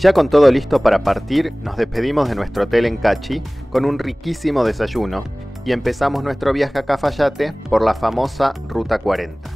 ya con todo listo para partir, nos despedimos de nuestro hotel en Cachi con un riquísimo desayuno y empezamos nuestro viaje a Cafayate por la famosa Ruta 40.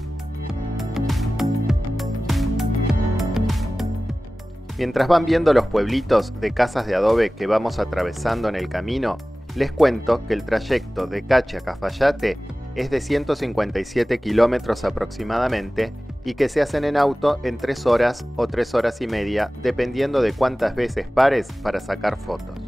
Mientras van viendo los pueblitos de casas de adobe que vamos atravesando en el camino, les cuento que el trayecto de Cachi a Cafayate es de 157 kilómetros aproximadamente y que se hacen en auto en 3 horas o 3 horas y media, dependiendo de cuántas veces pares para sacar fotos.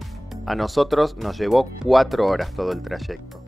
A nosotros nos llevó 4 horas todo el trayecto.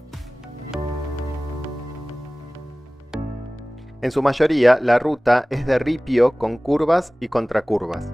En su mayoría, la ruta es de ripio con curvas y contracurvas,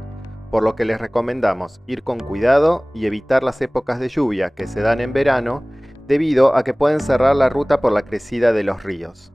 por lo que les recomendamos ir con cuidado y evitar las épocas de lluvia que se dan en verano, debido a que pueden cerrar la ruta por la crecida de los ríos.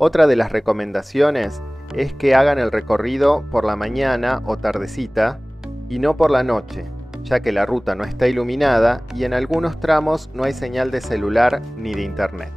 Otra de las recomendaciones es que hagan el recorrido por la mañana o tardecita y no por la noche, ya que la ruta no está iluminada y en algunos tramos no hay señal de celular ni de internet.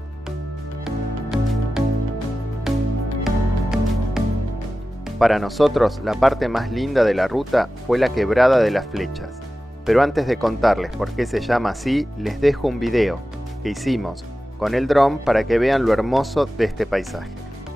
Para nosotros la parte más linda de la ruta fue la quebrada de las flechas, pero antes de contarles por qué se llama así, les dejo un video que hicimos con el dron para que vean lo hermoso de este paisaje.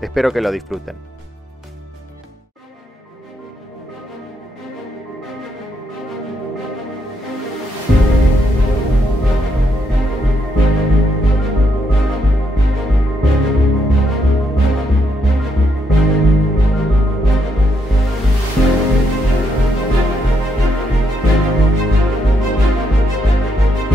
Espero que lo disfruten.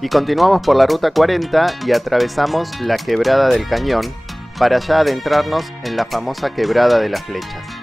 Y continuamos por la ruta 40 y atravesamos la quebrada del cañón para ya adentrarnos en la famosa quebrada de las flechas.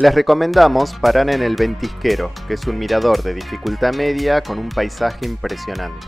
Les recomendamos parar en el Ventisquero, que es un mirador de dificultad media con un paisaje impresionante.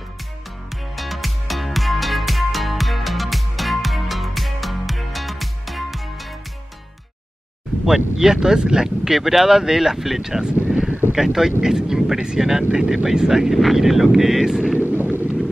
Bueno, y esto es la quebrada de las flechas. Acá estoy, es impresionante este paisaje, miren lo que es.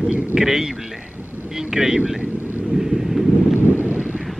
Increíble, increíble.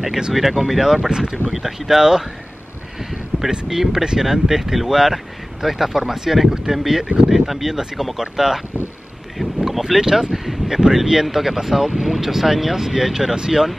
hay que subir a con mirador, por eso estoy un poquito agitado. Pero es impresionante este lugar, todas estas formaciones que, que ustedes están viendo así como cortadas eh, como flechas, es por el viento que ha pasado muchos años y ha hecho erosión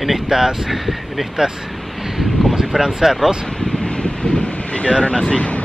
en estas, en estas como si fueran cerros y quedaron así.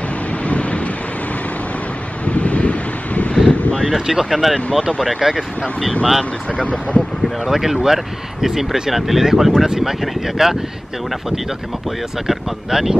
Unos chicos que andan en moto por acá que se están filmando y sacando fotos porque la verdad que el lugar es impresionante. Les dejo algunas imágenes de acá y algunas fotitos que hemos podido sacar con Dani.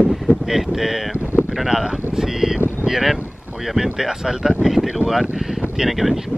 Este, pero nada, si vienen obviamente a Salta, este lugar tiene que venir.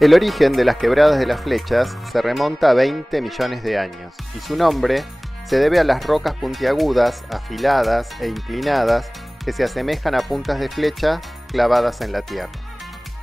El origen de las quebradas de las flechas se remonta a 20 millones de años y su nombre se debe a las rocas puntiagudas, afiladas e inclinadas que se asemejan a puntas de flecha clavadas en la tierra.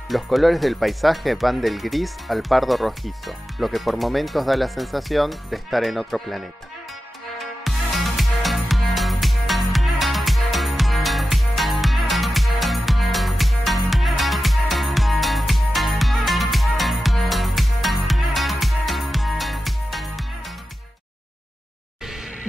Los colores del paisaje van del gris al pardo rojizo, lo que por momentos da la sensación de estar en otro planeta.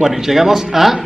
Bueno, y llegamos a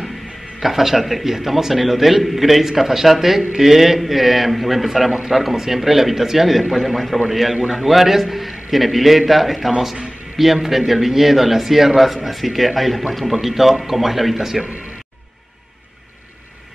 Cafayate y estamos en el hotel Grace Cafayate que eh, les voy a empezar a mostrar como siempre la habitación y después les muestro por ahí algunos lugares. Tiene pileta, estamos bien frente al viñedo, en las sierras, así que ahí les muestro un poquito cómo es la habitación.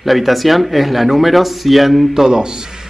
La habitación es la número 102.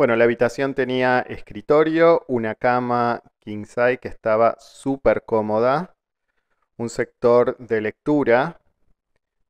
Bueno, la habitación tenía escritorio, una cama king size que estaba súper cómoda, un sector de lectura,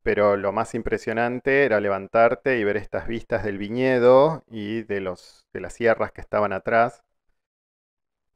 pero lo más impresionante era levantarte y ver estas vistas del viñedo y de, los, de las sierras que estaban atrás.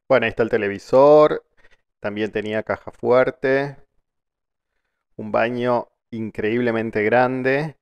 Bueno, ahí está el televisor, también tenía caja fuerte, un baño increíblemente grande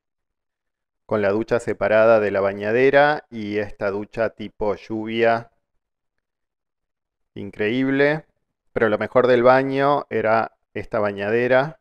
con la ducha separada de la bañadera y esta ducha tipo lluvia increíble. Pero lo mejor del baño era esta bañadera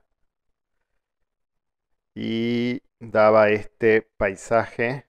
y daba este paisaje.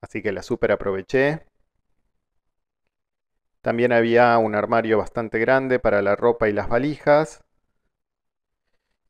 Así que la super aproveché. También había un armario bastante grande para la ropa y las valijas.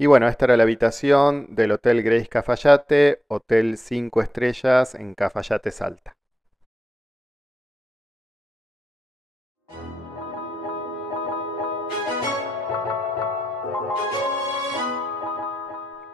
Y bueno, esta era la habitación del Hotel Grace Cafayate, Hotel 5 estrellas en Cafayate Salta.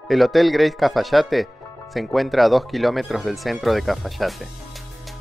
El Hotel Grace Cafayate se encuentra a 2 kilómetros del centro de Cafayate.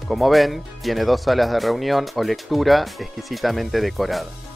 Como ven, tiene dos salas de reunión o lectura exquisitamente decoradas.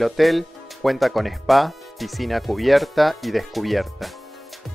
El hotel cuenta con spa, piscina cubierta y descubierta.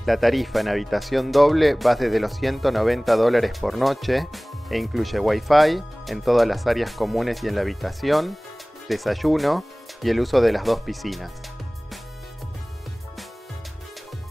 La tarifa en habitación doble va desde los 190 dólares por noche e incluye wifi en todas las áreas comunes y en la habitación, desayuno y el uso de las dos piscinas.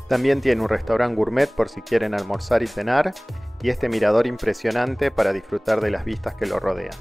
También tiene un restaurante gourmet por si quieren almorzar y cenar y este mirador impresionante para disfrutar de las vistas que lo rodean.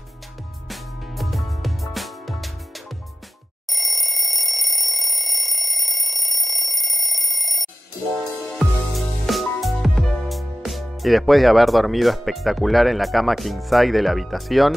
Y después de haber dormido espectacular en la cama king size de la habitación,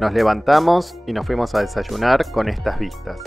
nos levantamos y nos fuimos a desayunar con estas vistas.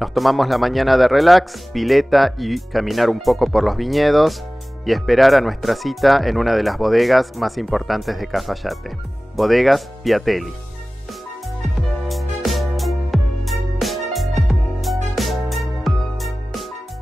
Nos tomamos la mañana de relax, pileta y caminar un poco por los viñedos y esperar a nuestra cita en una de las bodegas más importantes de Cafayate, Bodegas Piatelli.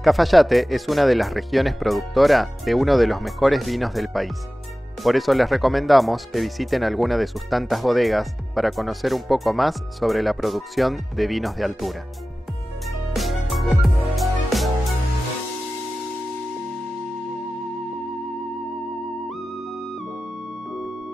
Cafayate es una de las regiones productora de uno de los mejores vinos del país. Por eso les recomendamos que visiten alguna de sus tantas bodegas para conocer un poco más sobre la producción de vinos de altura.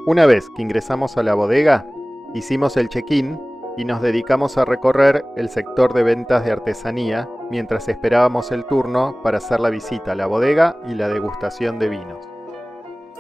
Una vez que ingresamos a la bodega, hicimos el check-in y nos dedicamos a recorrer el sector de ventas de artesanía mientras esperábamos el turno para hacer la visita a la bodega y la degustación de vinos.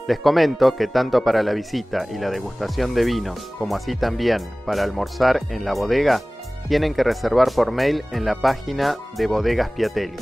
Les comento que tanto para la visita y la degustación de vinos como así también para almorzar en la bodega tienen que reservar por mail en la página de Bodegas Piatelli.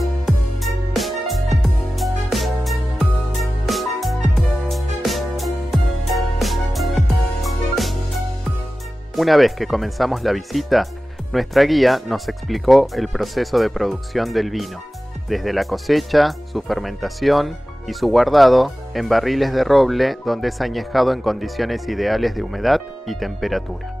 Una vez que comenzamos la visita, nuestra guía nos explicó el proceso de producción del vino, desde la cosecha, su fermentación y su guardado en barriles de roble donde es añejado en condiciones ideales de humedad y temperatura.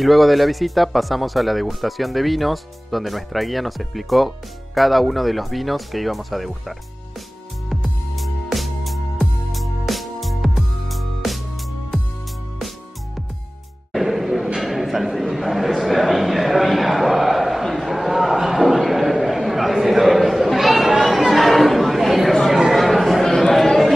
Y luego de la visita pasamos a la degustación de vinos, donde nuestra guía nos explicó cada uno de los vinos que íbamos a degustar.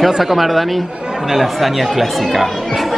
¿Qué vas a comer, Dani? Una lasaña clásica.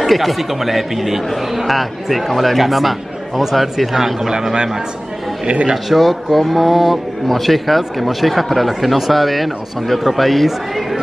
Casi como la de Pili. Ah, sí, como la de mi mamá. Vamos a ver si es la Ah, misma. como la mamá de Max. Es de Y carne. yo como mollejas, que mollejas para los que no saben o son de otro país,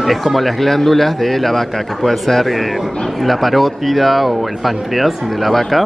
es como las glándulas de la vaca, que puede ser eh, la parótida o el páncreas de la vaca,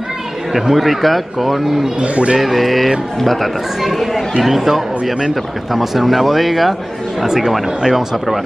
que es muy rica con un puré de batatas. Finito, obviamente, porque estamos en una bodega, así que bueno, ahí vamos a probar.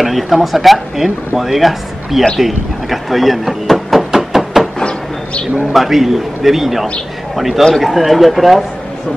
Bueno, y estamos acá en Bodegas Piatelli. Acá estoy en el en un barril de vino. Bueno, y todo lo que está ahí atrás son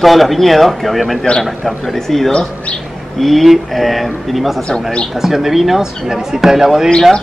todos los viñedos, que obviamente ahora no están florecidos. Y eh, vinimos a hacer una degustación de vinos, la visita de la bodega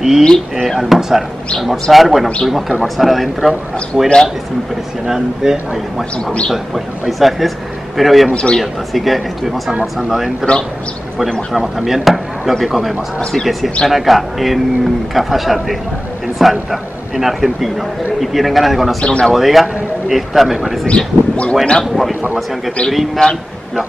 y eh, almorzar. Almorzar, bueno, tuvimos que almorzar adentro, afuera es impresionante, ahí les muestro un poquito después los paisajes, pero había mucho viento, así que estuvimos almorzando adentro, después les mostramos también lo que comemos. Así que si están acá en Cafayate, en Salta, en Argentino, y tienen ganas de conocer una bodega, esta me parece que es muy buena por la información que te brindan, los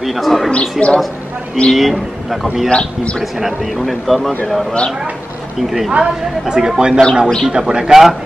vinos son riquísimos y la comida impresionante, y en un entorno que la verdad increíble. Así que pueden dar una vueltita por acá,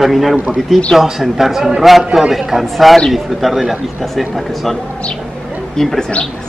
caminar un poquitito, sentarse un rato, descansar y disfrutar de las vistas estas que son impresionantes.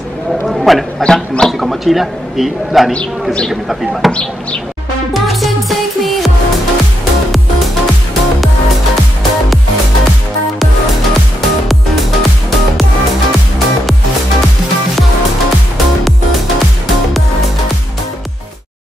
Bueno, acá en Maxi con Mochila y Dani, que es el que me está filmando.